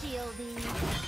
Shielding.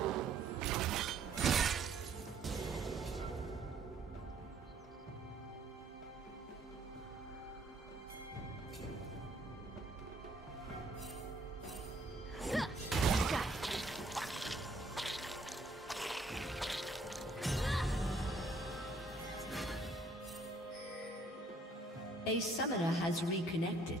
A summoner has reconnected.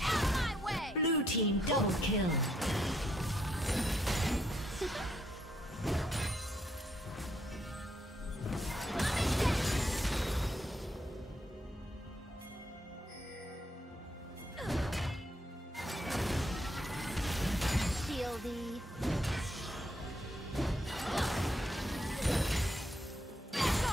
Out of my way! Blue team double kill.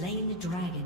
Slain the dragon.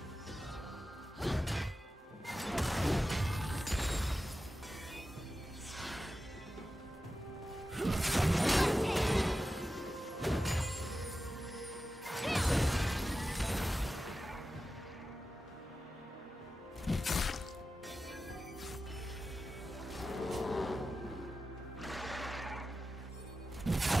you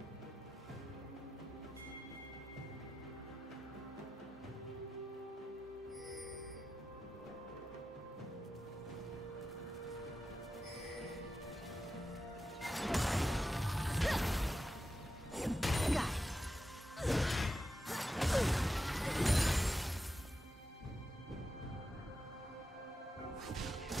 Yeah.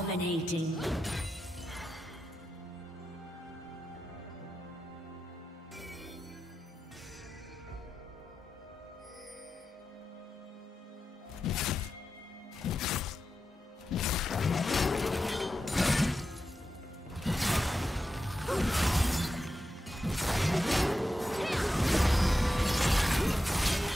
Dominating.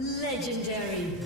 Legendary.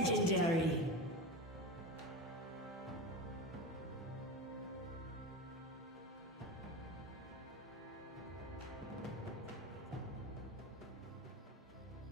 Legendary.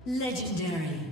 Legendary.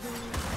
Double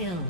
kill.